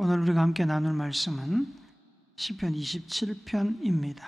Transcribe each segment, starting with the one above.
오늘 우리가 함께 나눌 말씀은 시편 27편입니다.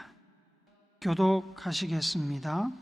교독하시겠습니다.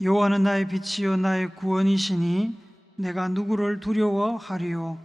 여호와는 나의 빛이요 나의 구원이시니 내가 누구를 두려워하리요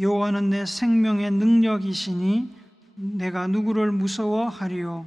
여호와는 내 생명의 능력이시니 내가 누구를 무서워하리요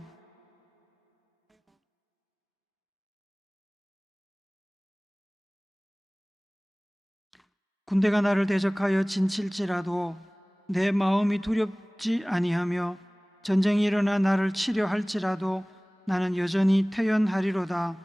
군대가 나를 대적하여 진칠지라도 내 마음이 두렵지 아니하며 전쟁이 일어나 나를 치려 할지라도 나는 여전히 태연하리로다.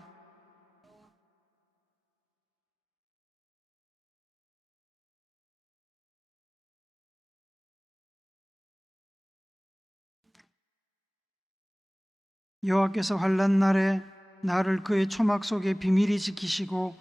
여호와께서 환난 날에 나를 그의 초막 속에 비밀히 지키시고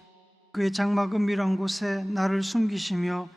그의 장막 은밀한 곳에 나를 숨기시며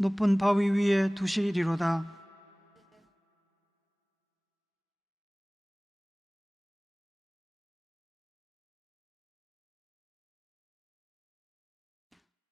높은 바위 위에 두시리로다.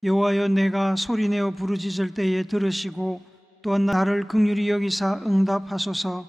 여호와여 내가 소리내어 부르짖을 때에 들으시고 또한 나를 긍휼히 여기사 응답하소서.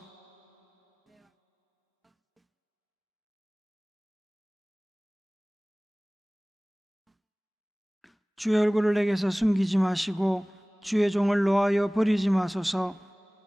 주의 얼굴을 내게서 숨기지 마시고 주의 종을 놓아여 버리지 마소서.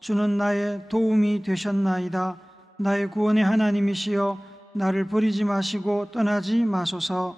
주는 나의 도움이 되셨나이다. 나의 구원의 하나님이시여 나를 버리지 마시고 떠나지 마소서.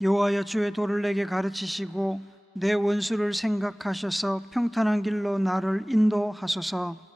여호와여 주의 도를 내게 가르치시고 내 원수를 생각하셔서 평탄한 길로 나를 인도하소서.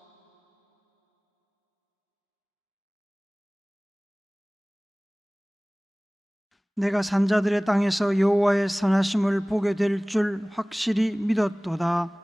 내가 산자들의 땅에서 여호와의 선하심을 보게 될 줄 확실히 믿었도다.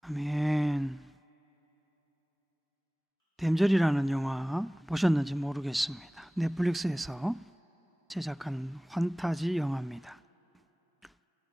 아멘. 댐절이라는 영화 보셨는지 모르겠습니다. 넷플릭스에서 제작한 환타지 영화입니다.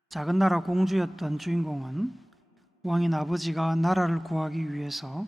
작은 나라 공주였던 주인공은 왕인 아버지가 나라를 구하기 위해서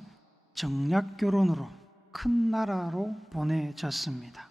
정략 결혼으로 큰 나라로 보내졌습니다.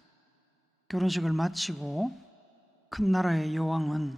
결혼식을 마치고 큰 나라의 여왕은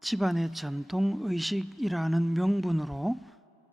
집안의 전통 의식이라는 명분으로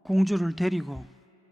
공주를 데리고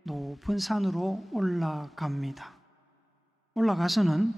높은 산으로 올라갑니다. 올라가서는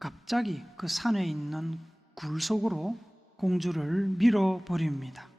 갑자기 그 산에 있는 굴 속으로 공주를 밀어버립니다.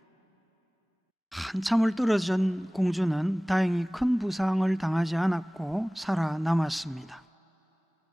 한참을 떨어진 공주는 다행히 큰 부상을 당하지 않았고 살아남았습니다.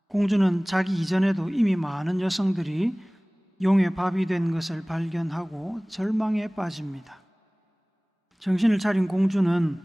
공주는 자기 이전에도 이미 많은 여성들이 용의 밥이 된 것을 발견하고 절망에 빠집니다. 정신을 차린 공주는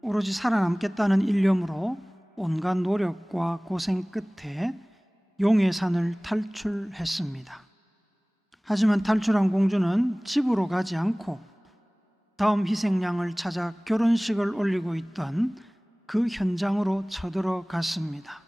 오로지 살아남겠다는 일념으로 온갖 노력과 고생 끝에 용의 산을 탈출했습니다. 하지만 탈출한 공주는 집으로 가지 않고 다음 희생양을 찾아 결혼식을 올리고 있던 그 현장으로 쳐들어갔습니다.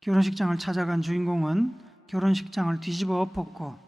결혼식장을 찾아간 주인공은 결혼식장을 뒤집어 엎었고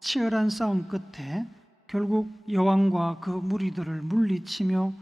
치열한 싸움 끝에 결국 여왕과 그 무리들을 물리치며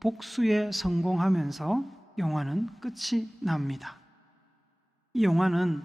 복수에 성공하면서 영화는 끝이 납니다. 이 영화는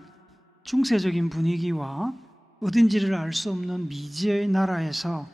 중세적인 분위기와 어딘지를 알 수 없는 미지의 나라에서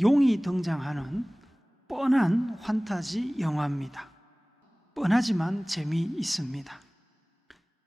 용이 등장하는 뻔한 환타지 영화입니다. 뻔하지만 재미있습니다.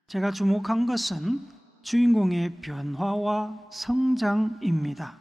제가 주목한 것은 주인공의 변화와 성장입니다.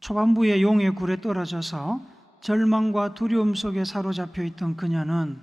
초반부에 용의 굴에 떨어져서 절망과 두려움 속에 사로잡혀 있던 그녀는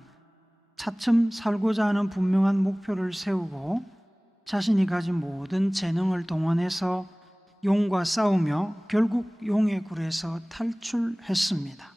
차츰 살고자 하는 분명한 목표를 세우고 자신이 가진 모든 재능을 동원해서 용과 싸우며 결국 용의 굴에서 탈출했습니다.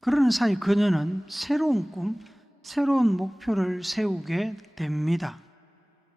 그러는 사이 그녀는 새로운 꿈, 새로운 목표를 세우게 됩니다.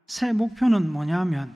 새 목표는 뭐냐면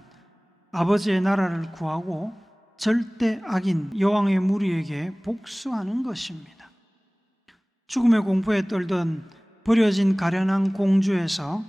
아버지의 나라를 구하고 절대 악인 여왕의 무리에게 복수하는 것입니다. 죽음의 공포에 떨던 버려진 가련한 공주에서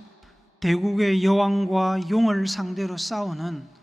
대국의 여왕과 용을 상대로 싸우는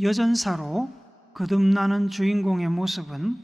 여전사로 거듭나는 주인공의 모습은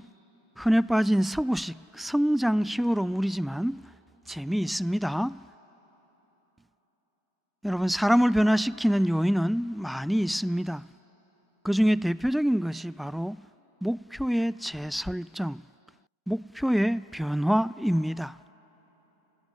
흔해 빠진 서구식 성장 히어로물이지만 재미있습니다. 여러분, 사람을 변화시키는 요인은 많이 있습니다. 그 중에 대표적인 것이 바로 목표의 재설정, 목표의 변화입니다.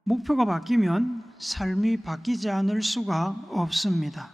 목표가 바뀌면 삶이 바뀌지 않을 수가 없습니다.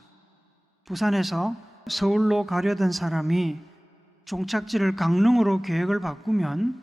부산에서 서울로 가려던 사람이 종착지를 강릉으로 계획을 바꾸면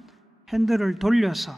핸들을 돌려서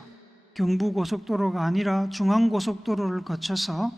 경부고속도로가 아니라 중앙고속도로를 거쳐서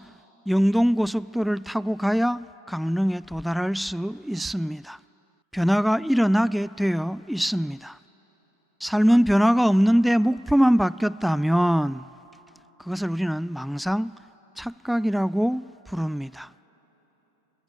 영동고속도로를 타고 가야 강릉에 도달할 수 있습니다. 변화가 일어나게 되어 있습니다. 삶은 변화가 없는데 목표만 바뀌었다면 그것을 우리는 망상 착각이라고 부릅니다.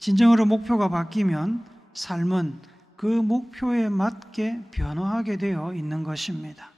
진정으로 목표가 바뀌면 삶은 그 목표에 맞게 변화하게 되어 있는 것입니다.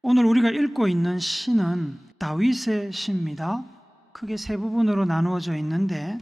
오늘 우리가 읽고 있는 시는 다윗의 시입니다. 크게 세 부분으로 나누어져 있는데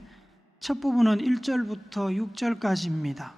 첫 부분은 1절부터 6절까지입니다.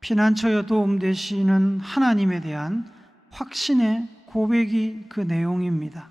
피난처여 도움 되시는 하나님에 대한 확신의 고백이 그 내용입니다.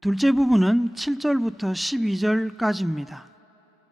둘째 부분은 7절부터 12절까지입니다.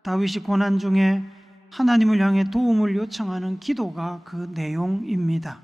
다윗이 고난 중에 하나님을 향해 도움을 요청하는 기도가 그 내용입니다.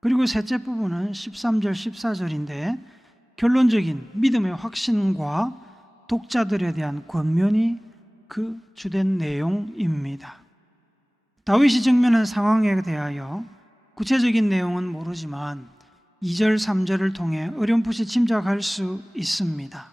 그리고 셋째 부분은 13절, 14절인데 결론적인 믿음의 확신과 독자들에 대한 권면이 그 주된 내용입니다. 다윗이 직면한 상황에 대하여 구체적인 내용은 모르지만 2절, 3절을 통해 어렴풋이 짐작할 수 있습니다.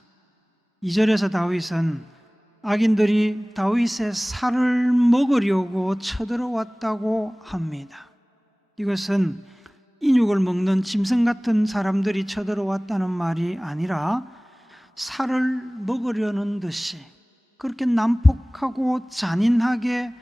2절에서 다윗은 악인들이 다윗의 살을 먹으려고 쳐들어왔다고 합니다. 이것은 인육을 먹는 짐승 같은 사람들이 쳐들어왔다는 말이 아니라 살을 먹으려는 듯이 그렇게 난폭하고 잔인하게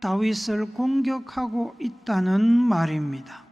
다윗을 공격하고 있다는 말입니다.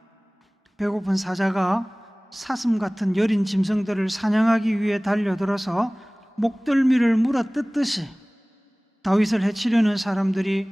배고픈 사자가 사슴 같은 여린 짐승들을 사냥하기 위해 달려들어서 목덜미를 물어 뜯듯이 다윗을 해치려는 사람들이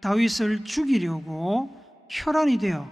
다윗을 죽이려고 혈안이 되어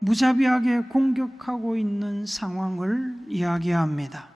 무자비하게 공격하고 있는 상황을 이야기합니다.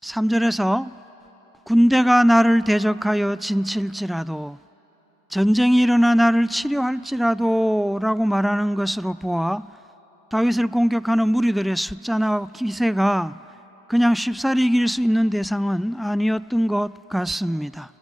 3절에서 군대가 나를 대적하여 진칠지라도 전쟁이 일어나 나를 치료할지라도 라고 말하는 것으로 보아 다윗을 공격하는 무리들의 숫자나 기세가 그냥 쉽사리 이길 수 있는 대상은 아니었던 것 같습니다.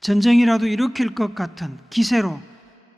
전쟁이라도 일으킬 것 같은 기세로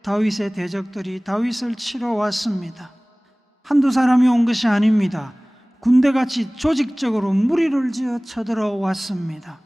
다윗의 대적들이 다윗을 치러 왔습니다. 한두 사람이 온 것이 아닙니다. 군대같이 조직적으로 무리를 지어 쳐들어왔습니다.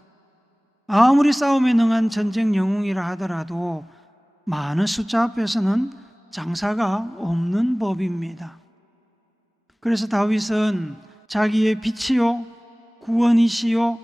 아무리 싸움에 능한 전쟁 영웅이라 하더라도 많은 숫자 앞에서는 장사가 없는 법입니다. 그래서 다윗은 자기의 빛이요, 구원이시요,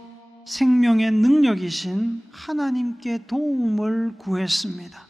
생명의 능력이신 하나님께 도움을 구했습니다.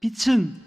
빛은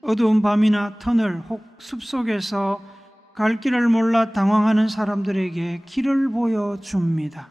어두운 밤이나 터널 혹 숲속에서 갈 길을 몰라 당황하는 사람들에게 길을 보여줍니다.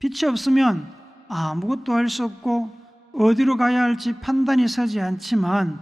빛이 없으면 아무것도 할 수 없고 어디로 가야 할지 판단이 서지 않지만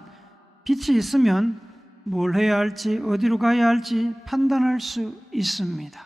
빛이 있으면 뭘 해야 할지 어디로 가야 할지 판단할 수 있습니다.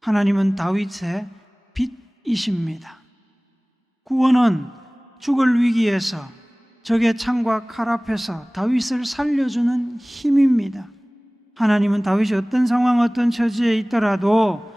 하나님은 다윗의 빛이십니다. 구원은 죽을 위기에서 적의 창과 칼 앞에서 다윗을 살려주는 힘입니다. 하나님은 다윗이 어떤 상황, 어떤 처지에 있더라도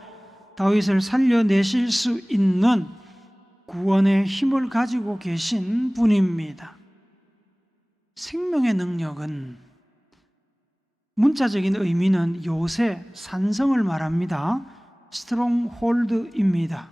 다윗을 살려내실 수 있는 구원의 힘을 가지고 계신 분입니다. 생명의 능력은 문자적인 의미는 요새 산성을 말합니다. 스트롱홀드입니다.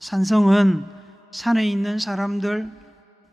산성은 산에 있는 사람들,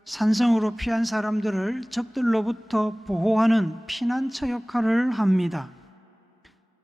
산성으로 피한 사람들을 적들로부터 보호하는 피난처 역할을 합니다.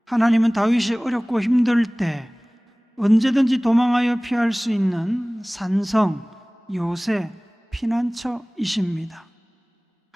하나님은 다윗이 어렵고 힘들 때 언제든지 도망하여 피할 수 있는 산성, 요새, 피난처이십니다.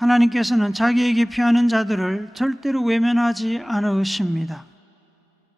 하나님께서는 자기에게 피하는 자들을 절대로 외면하지 않으십니다.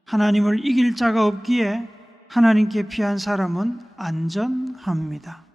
하나님을 이길 자가 없기에 하나님께 피한 사람은 안전합니다.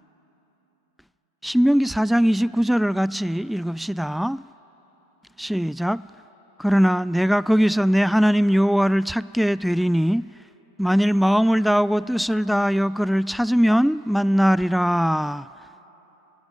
신명기 4장 29절을 같이 읽읍시다. 시작. 그러나 내가 거기서 내 하나님 여호와를 찾게 되리니 만일 마음을 다하고 뜻을 다하여 그를 찾으면 만나리라.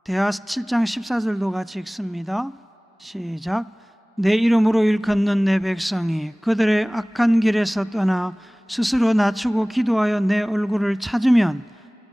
대하스 7장 14절도 같이 읽습니다. 시작. 내 이름으로 일컫는 내 백성이 그들의 악한 길에서 떠나 스스로 낮추고 기도하여 내 얼굴을 찾으면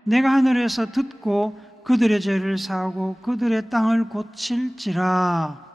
내가 하늘에서 듣고 그들의 죄를 사하고 그들의 땅을 고칠지라.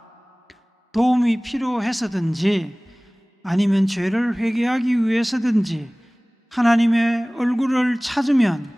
도움이 필요해서든지 아니면 죄를 회개하기 위해서든지 하나님의 얼굴을 찾으면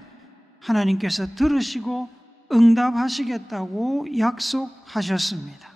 하나님께서 들으시고 응답하시겠다고 약속하셨습니다.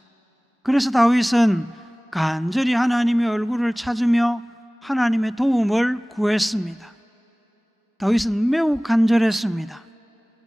그래서 다윗은 간절히 하나님의 얼굴을 찾으며 하나님의 도움을 구했습니다. 다윗은 매우 간절했습니다.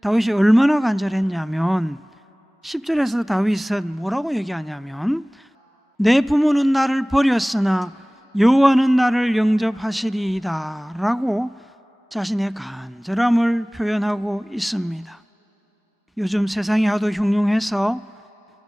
다윗이 얼마나 간절했냐면 10절에서 다윗은 뭐라고 얘기하냐면 내 부모는 나를 버렸으나 여호와는 나를 영접하시리이다라고 자신의 간절함을 표현하고 있습니다. 요즘 세상이 하도 흉흉해서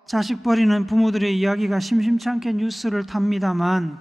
자식 버리는 부모들의 이야기가 심심치 않게 뉴스를 탑니다만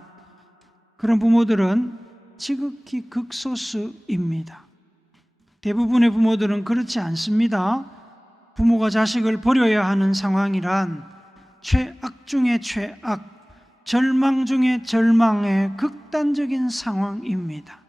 그런 부모들은 지극히 극소수입니다. 대부분의 부모들은 그렇지 않습니다. 부모가 자식을 버려야 하는 상황이란 최악 중의 최악, 절망 중의 절망의 극단적인 상황입니다.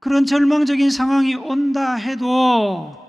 그런 절망적인 상황이 온다 해도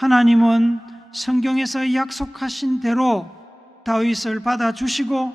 하나님은 성경에서 약속하신 대로 다윗을 받아주시고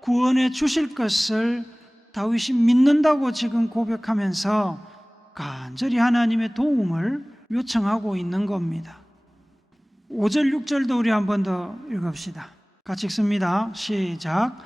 구원해 주실 것을 다윗이 믿는다고 지금 고백하면서 간절히 하나님의 도움을 요청하고 있는 겁니다. 5절 6절도 우리 한 번 더 읽읍시다. 같이 읽습니다. 시작.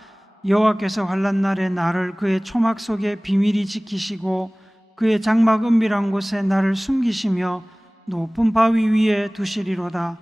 여호와께서 환란 날에 나를 그의 초막 속에 비밀히 지키시고 그의 장막 은밀한 곳에 나를 숨기시며 높은 바위 위에 두시리로다.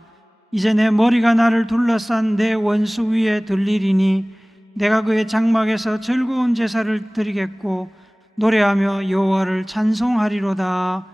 이제 내 머리가 나를 둘러싼 내 원수 위에 들리리니 내가 그의 장막에서 즐거운 제사를 드리겠고 노래하며 여호와를 찬송하리로다.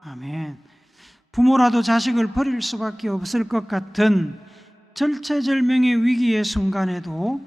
아멘. 부모라도 자식을 버릴 수밖에 없을 것 같은 절체절명의 위기의 순간에도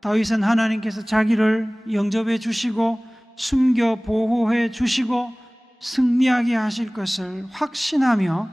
다윗은 하나님께서 자기를 영접해 주시고 숨겨 보호해 주시고 승리하게 하실 것을 확신하며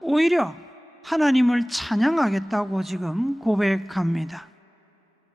오히려 하나님을 찬양하겠다고 지금 고백합니다.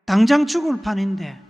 당장 죽을 판인데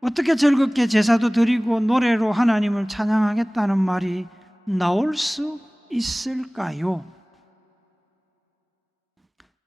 어떻게 즐겁게 제사도 드리고 노래로 하나님을 찬양하겠다는 말이 나올 수 있을까요?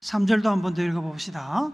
3절도 한번 더 읽어봅시다.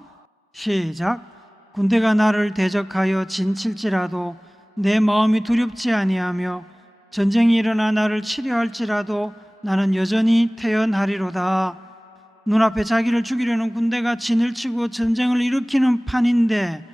시작. 군대가 나를 대적하여 진칠지라도 내 마음이 두렵지 아니하며 전쟁이 일어나 나를 치려할지라도 나는 여전히 태연하리로다. 눈앞에 자기를 죽이려는 군대가 진을 치고 전쟁을 일으키는 판인데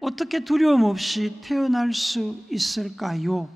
어떻게 두려움 없이 태어날 수 있을까요?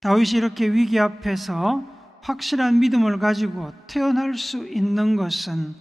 다윗이 이렇게 위기 앞에서 확실한 믿음을 가지고 태어날 수 있는 것은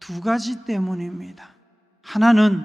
두 가지 때문입니다. 하나는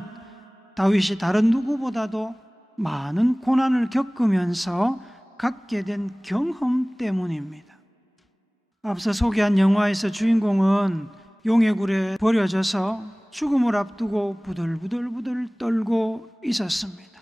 다윗이 다른 누구보다도 많은 고난을 겪으면서 갖게 된 경험 때문입니다. 앞서 소개한 영화에서 주인공은 용의 굴에 버려져서 죽음을 앞두고 부들부들부들 떨고 있었습니다.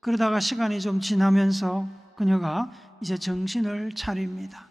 그러다가 시간이 좀 지나면서 그녀가 이제 정신을 차립니다.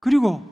그리고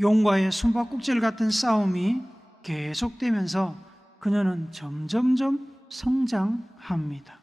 용과의 숨바꼭질 같은 싸움이 계속되면서 그녀는 점점점 성장합니다.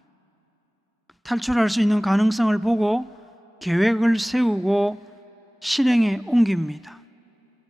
탈출할 수 있는 가능성을 보고 계획을 세우고 실행에 옮깁니다.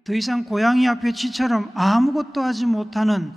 더 이상 고양이 앞에 쥐처럼 아무것도 하지 못하는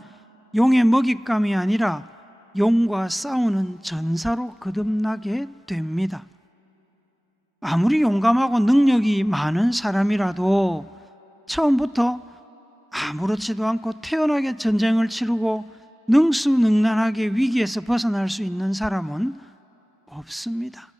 용의 먹잇감이 아니라 용과 싸우는 전사로 거듭나게 됩니다. 아무리 용감하고 능력이 많은 사람이라도 처음부터 아무렇지도 않고 태연하게 전쟁을 치르고 능수능란하게 위기에서 벗어날 수 있는 사람은 없습니다.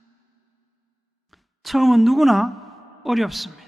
처음은 누구나 어렵습니다.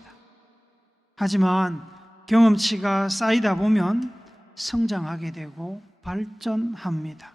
하지만 경험치가 쌓이다 보면 성장하게 되고 발전합니다.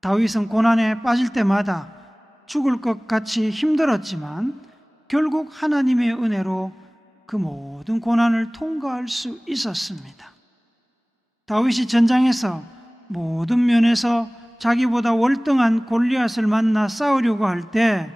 다윗은 고난에 빠질 때마다 죽을 것 같이 힘들었지만 결국 하나님의 은혜로 그 모든 고난을 통과할 수 있었습니다. 다윗이 전장에서 모든 면에서 자기보다 월등한 골리앗을 만나 싸우려고 할 때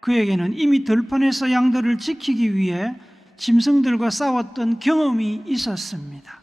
그에게는 이미 들판에서 양들을 지키기 위해 짐승들과 싸웠던 경험이 있었습니다.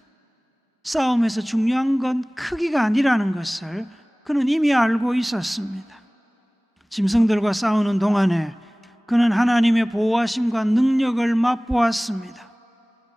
싸움에서 중요한 건 크기가 아니라는 것을 그는 이미 알고 있었습니다. 짐승들과 싸우는 동안에 그는 하나님의 보호하심과 능력을 맛보았습니다.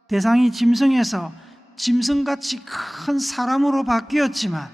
대상이 짐승에서 짐승같이 큰 사람으로 바뀌었지만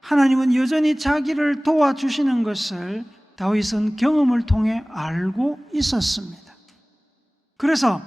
하나님은 여전히 자기를 도와주시는 것을 다윗은 경험을 통해 알고 있었습니다. 그래서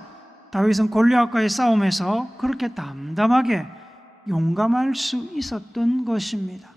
다윗은 골리앗과의 싸움에서 그렇게 담담하게 용감할 수 있었던 것입니다.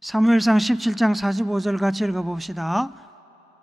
사무엘상 17장 45절 같이 읽어 봅시다.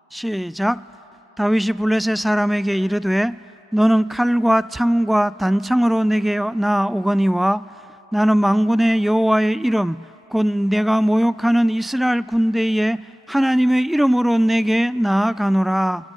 시작. 다윗이 블레셋 사람에게 이르되 너는 칼과 창과 단창으로 내게 나오거니와 나는 망군의 여호와의 이름 곧 내가 모욕하는 이스라엘 군대의 하나님의 이름으로 내게 나아가노라.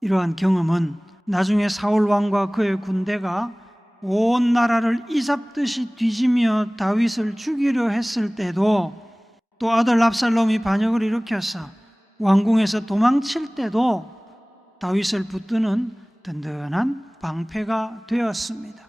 이러한 경험은 나중에 사울 왕과 그의 군대가 온 나라를 이잡듯이 뒤지며 다윗을 죽이려 했을 때도 또 아들 압살롬이 반역을 일으켜서 왕궁에서 도망칠 때도 다윗을 붙드는 든든한 방패가 되었습니다.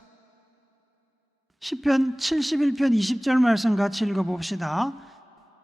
시편 71편 20절 말씀 같이 읽어 봅시다.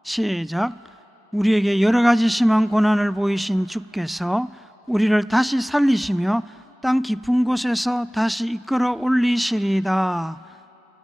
시작. 우리에게 여러 가지 심한 고난을 보이신 주께서 우리를 다시 살리시며 땅 깊은 곳에서 다시 이끌어 올리시리다.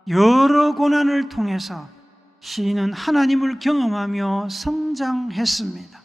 여러 고난을 통해서 시인은 하나님을 경험하며 성장했습니다.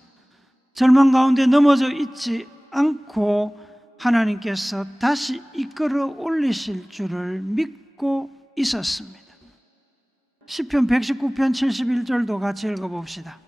절망 가운데 넘어져 있지 않고 하나님께서 다시 이끌어 올리실 줄을 믿고 있었습니다. 시편 119편 71절도 같이 읽어 봅시다.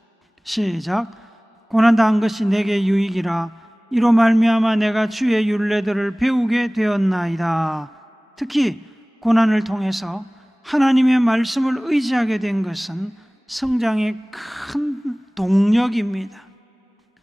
시작. 고난 당한 것이 내게 유익이라 이로 말미암아 내가 주의 율례들을 배우게 되었나이다. 특히 고난을 통해서 하나님의 말씀을 의지하게 된 것은 성장의 큰 동력입니다.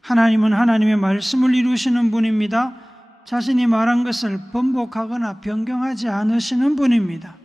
하나님은 하나님의 말씀을 이루시는 분입니다. 자신이 말한 것을 번복하거나 변경하지 않으시는 분입니다.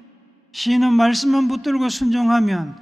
시인은 말씀만 붙들고 순종하면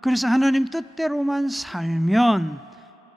그래서 하나님 뜻대로만 살면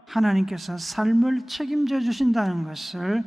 하나님께서 삶을 책임져 주신다는 것을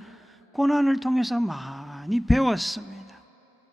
고난을 통해서 많이 배웠습니다.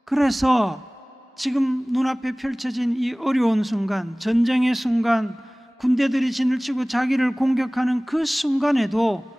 그래서 지금 눈앞에 펼쳐진 이 어려운 순간, 전쟁의 순간, 군대들이 진을 치고 자기를 공격하는 그 순간에도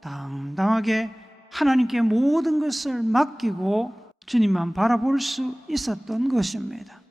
당당하게 하나님께 모든 것을 맡기고 주님만 바라볼 수 있었던 것입니다.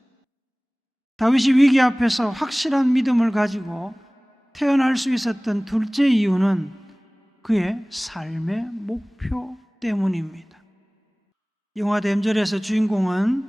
다윗이 위기 앞에서 확실한 믿음을 가지고 태어날 수 있었던 둘째 이유는 그의 삶의 목표 때문입니다. 영화 댐절에서 주인공은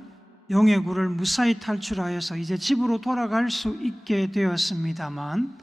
용의 굴을 무사히 탈출하여서 이제 집으로 돌아갈 수 있게 되었습니다만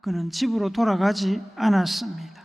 그는 집으로 돌아가지 않았습니다.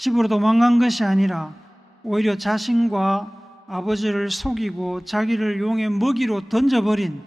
집으로 도망간 것이 아니라 오히려 자신과 아버지를 속이고 자기를 용의 먹이로 던져버린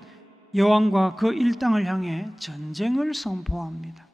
여왕과 그 일당을 향해 전쟁을 선포합니다.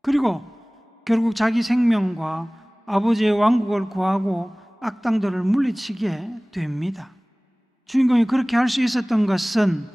그리고 결국 자기 생명과 아버지의 왕국을 구하고 악당들을 물리치게 됩니다. 주인공이 그렇게 할 수 있었던 것은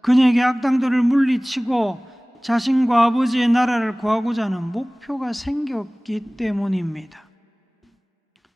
그녀에게 악당들을 물리치고 자신과 아버지의 나라를 구하고자 하는 목표가 생겼기 때문입니다.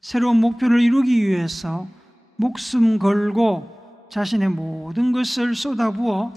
새로운 목표를 이루기 위해서 목숨 걸고 자신의 모든 것을 쏟아부어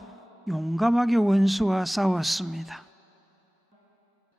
용감하게 원수와 싸웠습니다.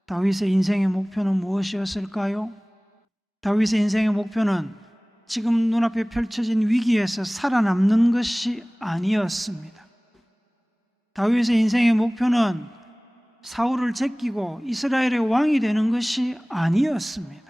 다윗의 인생의 목표는 무엇이었을까요? 다윗의 인생의 목표는 지금 눈앞에 펼쳐진 위기에서 살아남는 것이 아니었습니다. 다윗의 인생의 목표는 사울을 제끼고 이스라엘의 왕이 되는 것이 아니었습니다.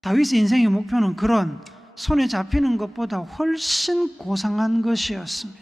다윗의 인생의 목표는 그런 손에 잡히는 것보다 훨씬 고상한 것이었습니다.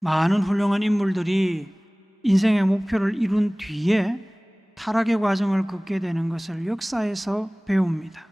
많은 훌륭한 인물들이 인생의 목표를 이룬 뒤에 타락의 과정을 걷게 되는 것을 역사에서 배웁니다.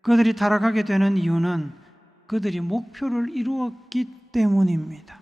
그들이 타락하게 되는 이유는 그들이 목표를 이루었기 때문입니다.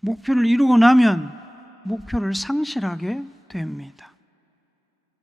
목표를 이루고 나면 목표를 상실하게 됩니다.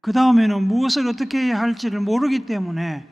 그 다음에는 무엇을 어떻게 해야 할지를 모르기 때문에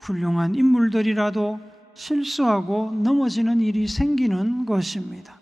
훌륭한 인물들이라도 실수하고 넘어지는 일이 생기는 것입니다.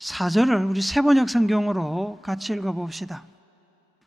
사절을 우리 세번역 성경으로 같이 읽어봅시다.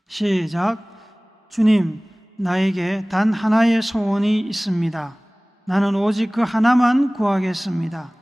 시작. 주님, 나에게 단 하나의 소원이 있습니다. 나는 오직 그 하나만 구하겠습니다.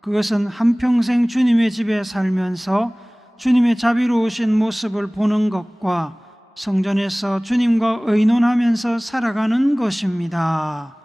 그것은 한평생 주님의 집에 살면서 주님의 자비로우신 모습을 보는 것과 성전에서 주님과 의논하면서 살아가는 것입니다.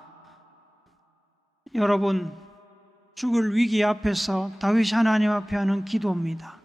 여러분, 죽을 위기 앞에서 다윗이 하나님 앞에 하는 기도입니다.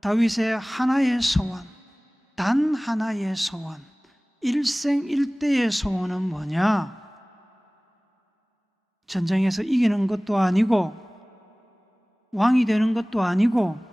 다윗의 하나의 소원, 단 하나의 소원, 일생일대의 소원은 뭐냐? 전쟁에서 이기는 것도 아니고 왕이 되는 것도 아니고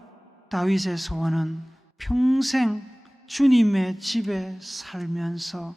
다윗의 소원은 평생 주님의 집에 살면서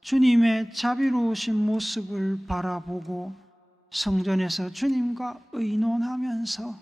주님의 자비로우신 모습을 바라보고 성전에서 주님과 의논하면서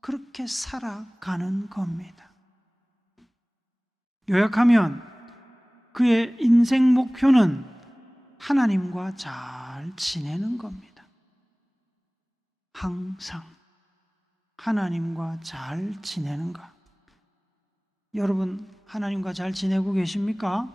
그렇게 살아가는 겁니다. 요약하면 그의 인생 목표는 하나님과 잘 지내는 겁니다. 항상 하나님과 잘 지내는 것. 여러분, 하나님과 잘 지내고 계십니까?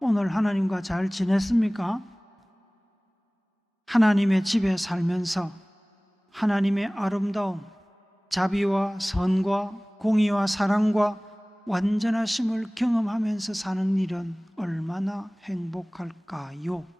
오늘 하나님과 잘 지냈습니까? 하나님의 집에 살면서 하나님의 아름다움, 자비와 선과 공의와 사랑과 완전하심을 경험하면서 사는 일은 얼마나 행복할까요?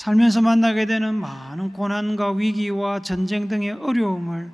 살면서 만나게 되는 많은 고난과 위기와 전쟁 등의 어려움을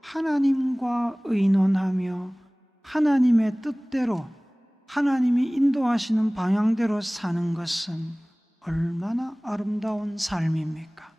하나님과 의논하며 하나님의 뜻대로 하나님이 인도하시는 방향대로 사는 것은 얼마나 아름다운 삶입니까?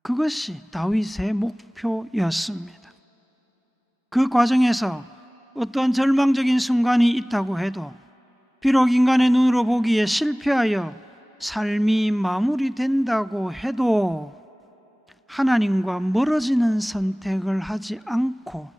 그것이 다윗의 목표였습니다. 그 과정에서 어떤 절망적인 순간이 있다고 해도 비록 인간의 눈으로 보기에 실패하여 삶이 마무리된다고 해도 하나님과 멀어지는 선택을 하지 않고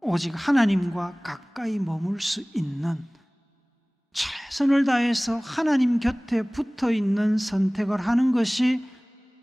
오직 하나님과 가까이 머물 수 있는 최선을 다해서 하나님 곁에 붙어 있는 선택을 하는 것이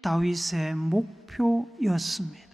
다윗의 목표였습니다.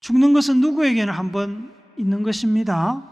죽는 것은 누구에게나 한번 있는 것입니다.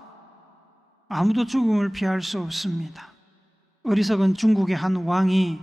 아무도 죽음을 피할 수 없습니다. 어리석은 중국의 한 왕이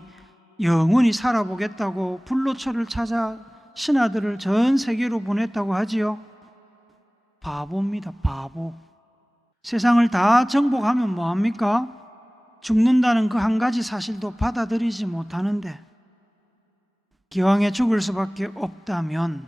영원히 살아보겠다고 불로초를 찾아 신하들을 전 세계로 보냈다고 하지요. 바보입니다, 바보. 세상을 다 정복하면 뭐합니까? 죽는다는 그 한 가지 사실도 받아들이지 못하는데, 기왕에 죽을 수밖에 없다면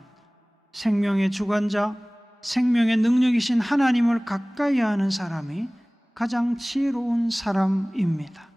생명의 주관자, 생명의 능력이신 하나님을 가까이 하는 사람이 가장 지혜로운 사람입니다.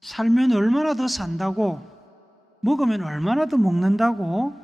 살면 얼마나 더 산다고, 먹으면 얼마나 더 먹는다고,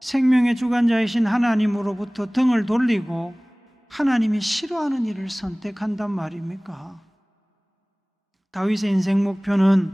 생명의 주관자이신 하나님으로부터 등을 돌리고 하나님이 싫어하는 일을 선택한단 말입니까? 다윗의 인생 목표는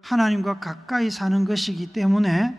하나님과 가까이 사는 것이기 때문에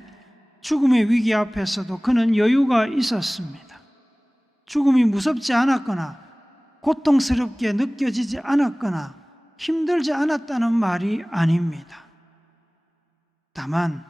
죽음의 위기 앞에서도 그는 여유가 있었습니다. 죽음이 무섭지 않았거나 고통스럽게 느껴지지 않았거나 힘들지 않았다는 말이 아닙니다. 다만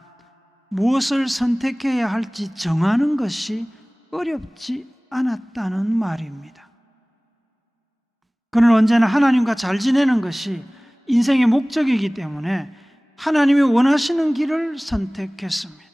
무엇을 선택해야 할지 정하는 것이 어렵지 않았다는 말입니다. 그는 언제나 하나님과 잘 지내는 것이 인생의 목적이기 때문에 하나님이 원하시는 길을 선택했습니다.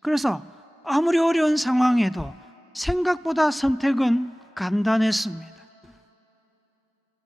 그래서 아무리 어려운 상황에도 생각보다 선택은 간단했습니다.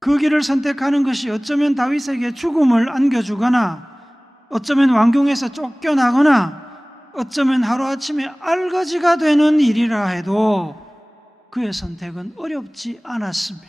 그 길을 선택하는 것이 어쩌면 다윗에게 죽음을 안겨주거나 어쩌면 왕궁에서 쫓겨나거나 어쩌면 하루아침에 알거지가 되는 일이라 해도 그의 선택은 어렵지 않았습니다.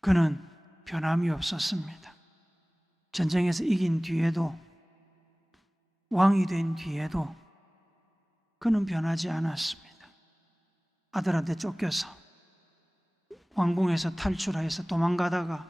그는 변함이 없었습니다. 전쟁에서 이긴 뒤에도 왕이 된 뒤에도 그는 변하지 않았습니다. 아들한테 쫓겨서 왕궁에서 탈출하여서 도망가다가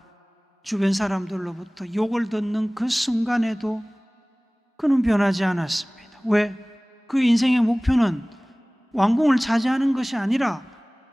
주변 사람들로부터 욕을 듣는 그 순간에도 그는 변하지 않았습니다. 왜? 그 인생의 목표는 왕궁을 차지하는 것이 아니라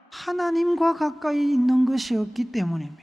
하나님과 가까이 있는 것이었기 때문입니다.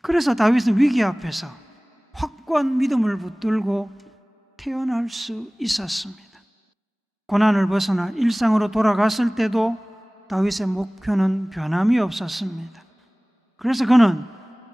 그래서 다윗은 위기 앞에서 확고한 믿음을 붙들고 태어날 수 있었습니다. 고난을 벗어나 일상으로 돌아갔을 때도 다윗의 목표는 변함이 없었습니다. 그래서 그는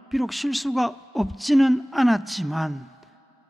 비록 실수가 없지는 않았지만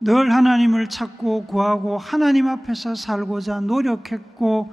늘 하나님을 찾고 구하고 하나님 앞에서 살고자 노력했고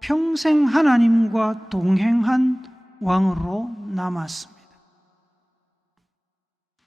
평생 하나님과 동행한 왕으로 남았습니다.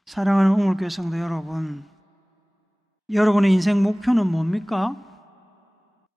사랑하는 우물교회 성도 여러분, 여러분의 인생 목표는 뭡니까?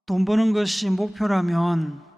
돈 버는 것이 목표라면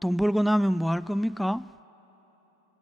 돈 벌고 나면 뭐 할 겁니까?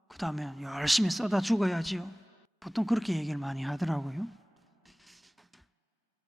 그 다음에 열심히 써다 죽어야지요. 보통 그렇게 얘기를 많이 하더라고요.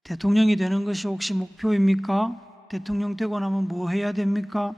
대통령이 되는 것이 혹시 목표입니까? 대통령 되고 나면 뭐 해야 됩니까?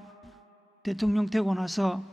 대통령 되고 나서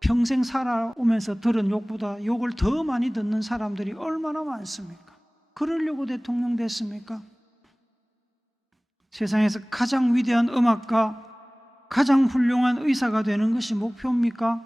평생 살아오면서 들은 욕보다 욕을 더 많이 듣는 사람들이 얼마나 많습니까? 그러려고 대통령 됐습니까? 세상에서 가장 위대한 음악가, 가장 훌륭한 의사가 되는 것이 목표입니까?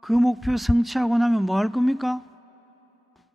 그 목표 성취하고 나면 뭐 할 겁니까?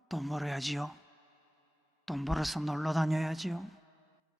돈 벌어야지요. 돈 벌어서 놀러 다녀야지요.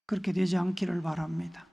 그렇게 되지 않기를 바랍니다.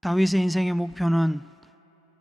다윗의 인생의 목표는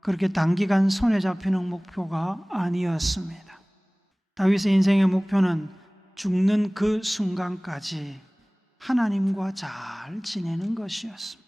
그렇게 단기간 손에 잡히는 목표가 아니었습니다. 다윗의 인생의 목표는 죽는 그 순간까지 하나님과 잘 지내는 것이었습니다.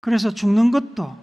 그래서 죽는 것도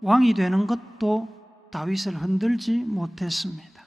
왕이 되는 것도 다윗을 흔들지 못했습니다.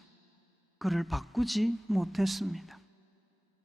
그를 바꾸지 못했습니다.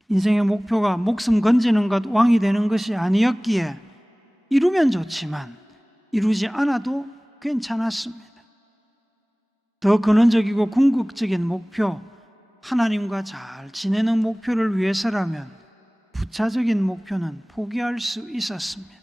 인생의 목표가 목숨 건지는 것, 왕이 되는 것이 아니었기에 이루면 좋지만 이루지 않아도 괜찮았습니다. 더 근원적이고 궁극적인 목표, 하나님과 잘 지내는 목표를 위해서라면 부차적인 목표는 포기할 수 있었습니다.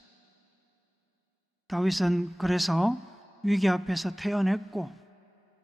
다윗은 그래서 위기 앞에서 태어났고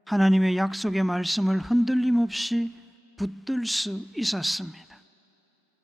하나님의 약속의 말씀을 흔들림 없이 붙들 수 있었습니다.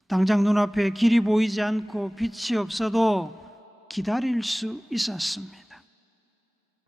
당장 눈앞에 길이 보이지 않고 빛이 없어도 기다릴 수 있었습니다.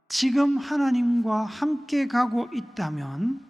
지금 하나님과 함께 가고 있다면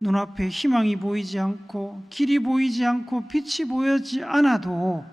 눈앞에 희망이 보이지 않고 길이 보이지 않고 빛이 보이지 않아도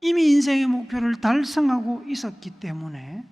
이미 인생의 목표를 달성하고 있었기 때문에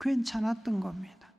괜찮았던 겁니다.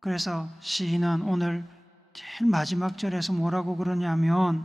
그래서 시인은 오늘 제일 마지막 절에서 뭐라고 그러냐면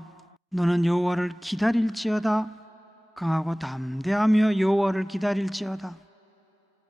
너는 여호와를 기다릴지어다 강하고 담대하며 여호와를 기다릴지어다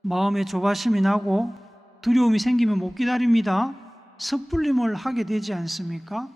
마음에 조바심이 나고 두려움이 생기면 못 기다립니다. 섣불림을 하게 되지 않습니까?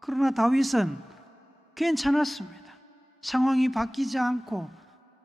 그러나 다윗은 괜찮았습니다. 상황이 바뀌지 않고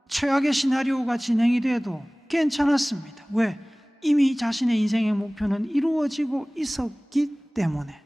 최악의 시나리오가 진행이 돼도 괜찮았습니다. 왜? 이미 자신의 인생의 목표는 이루어지고 있었기 때문에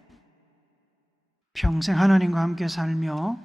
평생 하나님과 함께 살며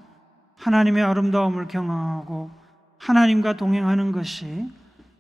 하나님의 아름다움을 경험하고 하나님과 동행하는 것이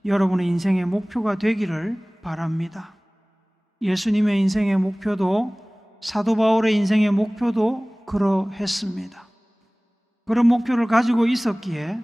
여러분의 인생의 목표가 되기를 바랍니다. 예수님의 인생의 목표도 사도 바울의 인생의 목표도 그러했습니다. 그런 목표를 가지고 있었기에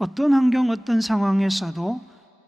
어떤 환경, 어떤 상황에서도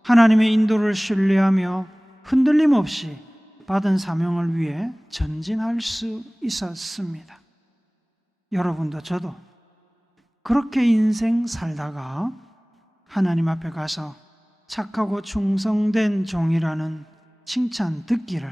하나님의 인도를 신뢰하며 흔들림 없이 받은 사명을 위해 전진할 수 있었습니다. 여러분도 저도 그렇게 인생 살다가 하나님 앞에 가서 착하고 충성된 종이라는 칭찬 듣기를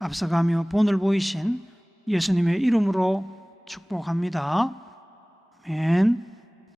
앞서가며 본을 보이신 예수님의 이름으로 축복합니다. 아멘.